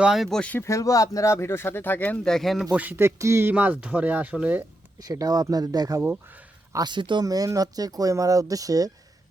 তো আমি বড়শি ফেলব, আপনারা ভিডিওর সাথে থাকেন। দেখেন বড়শিতে কি মাছ ধরে আসলে, সেটাও আপনাদের দেখাবো। আসি তো মেন হচ্ছে কই মারার উদ্দেশ্যে।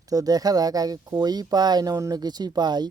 তো দেখা যাক, আগে কই পাই না অন্য কিছুই পাই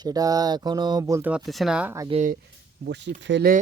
সেটা এখনও বলতে পারতেছি না। আগে বড়শি ফেলে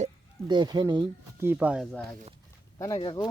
দেখে নিই কী পাওয়া যায় আগে। তাই না কাকু?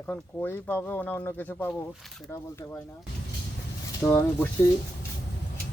এখন কই পাবো না অন্য কিছু পাবো, সেটাও বলতে পারি না। তো আমি বসি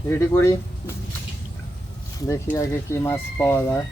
রেডি করি। দেখি আগে কি মাছ পাওয়া যায়।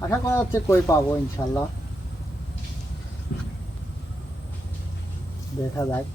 আশা করা হচ্ছে কই পাবো, ইনশাল্লাহ। দেখা যাক।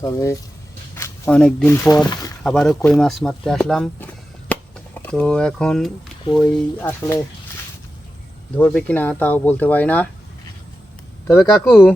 তবে অনেক দিন পর আবারও কই মাছ মারতে আসলাম। তো এখন কই আসলে ধরবে কি না তাও বলতে পারি না। তবে কাকু,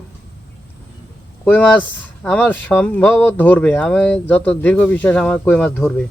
কই মাছ আমার সম্ভব ধরবে। আমি যত দীর্ঘ বিশ্বাস আমার কই মাছ ধরবে।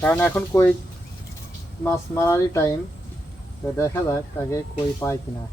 কারণ এখন কই মাছ মারারই টাইম তো দেখা যাক আগে কই পায় কিনা।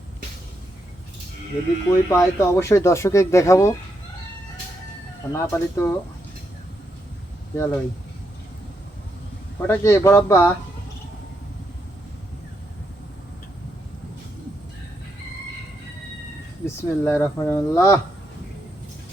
যদি কই পাই তো অবশ্যই দর্শকে দেখাবো। না পারি তো গেলই। ওটা কি বরাব্বা বিসমিল্লাহ রহমানুল্লাহ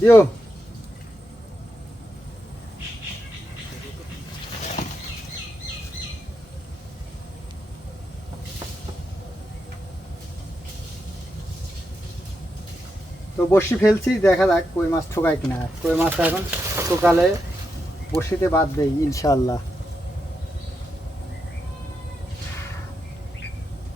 দিও। তো বড়শি ফেলছি, দেখা যাক কই মাছ ঠোকায় কিনা। কই মাছ এখন সকালে বাদ দেই ইনশাল্লাহ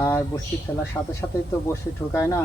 আর বড়শি ফেলার সাথে সাথেই তো বড়শি ঠোকায় না।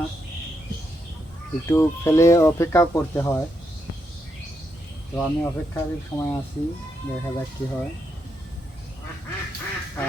একটু ফেলে অপেক্ষা করতে হয়। তো আমি অপেক্ষার সময় আছি, দেখা যাক কী হয়।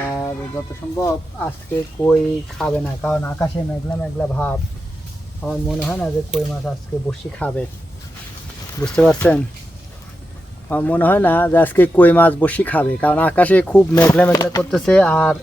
আর যত সম্ভব আজকে কই খাবে না, কারণ আকাশে মেঘলা মেঘলা ভাব। আমার মনে হয় না যে কই মাছ আজকে বসি খাবে। বুঝতে পারছেন? আমার মনে হয় না যে আজকে কই মাছ বসি খাবে, কারণ আকাশে খুব মেঘলা মেঘলা করতেছে আর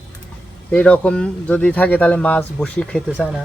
এই রকম যদি থাকে তাহলে মাছ বসি খেতে চায় না,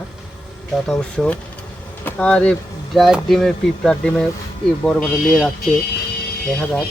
তা তো অবশ্য। আর এই ড্রাইড ডিমের পিঁপড়ার ডিমে এই বড় বড় নিয়ে রাখছে দেখা যাক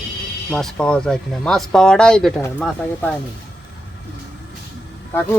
মাছ পাওয়া যায় কিনা। মাছ পাওয়াটাই বেটার মাছ আগে পায়নি। কাকু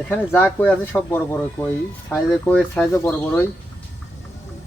এখানে যা কই আছে সব বড় বড় কই, সাইজে কইয়ের সাইজও বড় বড়ই।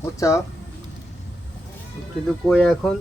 বুঝছ? কিন্তু কই এখন?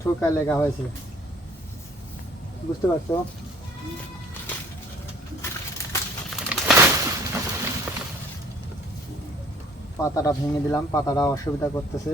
ঠোকা লেখা হয়েছে। বুঝতে পারছ? পাতাটা ভেঙে দিলাম, পাতাটা অসুবিধা করতেছে।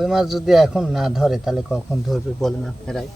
কই মাছ যদি এখন না ধরে, তাহলে কখন ধরবে বলেন আপনারাই?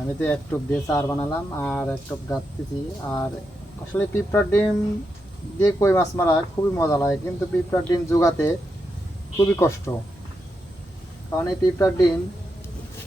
আমি তো এক টোপ দিয়ে চার বানালাম আর এক টোপ গাঁথতেছি। আর আসলে পিঁপড়ার ডিম দিয়ে কই মাছ মারা খুবই মজা লাগে, কিন্তু পিঁপড়ার ডিম জোগাতে খুবই কষ্ট। কারণ এই পিঁপড়ার ডিম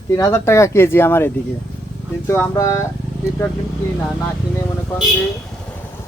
তিন হাজার টাকা কেজি আমার এদিকে। কিন্তু আমরা পিঁপড়ার ডিম কিনি না না কিনে মনে করেন যে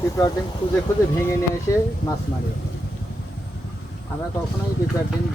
পিঁপড়ার ডিম খুঁজে খুঁজে ভেঙে নিয়ে এসে মাছ মারি। আমরা কখনোই পিঁপড়ার ডিম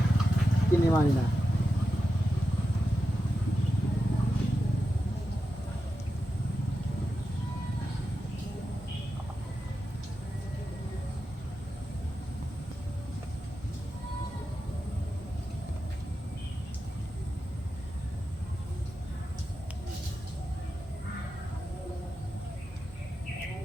কিনে মারি না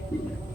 ওই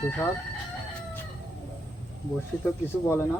তুষার বসি তো কিছু বলে না।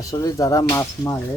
আসলে যারা মাছ মারে,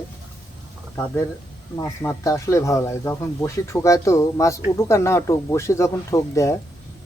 তাদের মাছ মারতে আসলে ভালো লাগে। যখন বসি ঠোকায় তো মাছ উঠুক আর না উঠুক, বসি যখন ঠোক দেয়,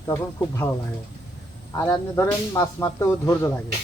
তখন খুব ভালো লাগে। আর আপনি ধরেন মাছ মারতেও ধৈর্য লাগে।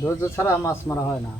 ধৈর্য ছাড়া মাছ মারা হয় না।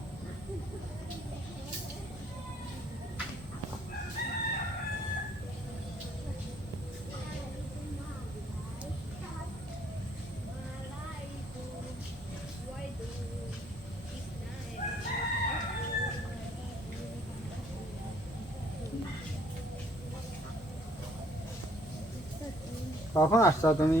কখন আসছো তুমি?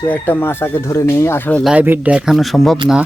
তো একটা মাছ আগে ধরে নেই, আসলে লাইভ হিট দেখানো সম্ভব না।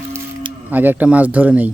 আগে একটা মাছ ধরে নেই।